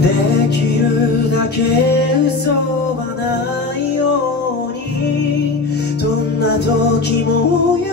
できるだけ嘘はないようにどんな時も優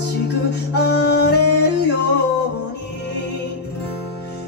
しくあれるように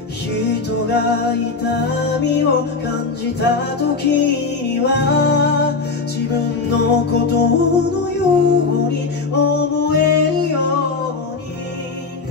人が痛みを感じた時には自分のことのように思えるように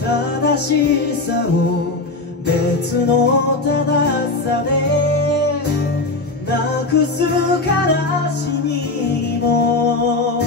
正しさを別の正さでなくす悲しみも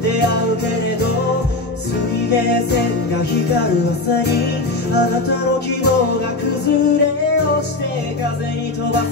出会うけれど水平線が光る朝にあなたの希望が崩れ落ちて風に飛ばさ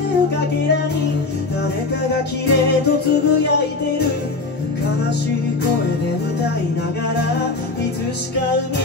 れるかけらに誰かが綺麗とつぶやいてる。悲しい声で歌いながらいつしか海